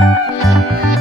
Música